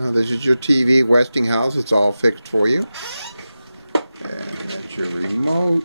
Uh, this is your TV Westinghouse. It's all fixed for you. And that's your remote.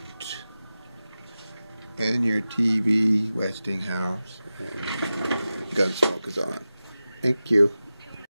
And your TV Westinghouse. Gunsmoke is on. Thank you.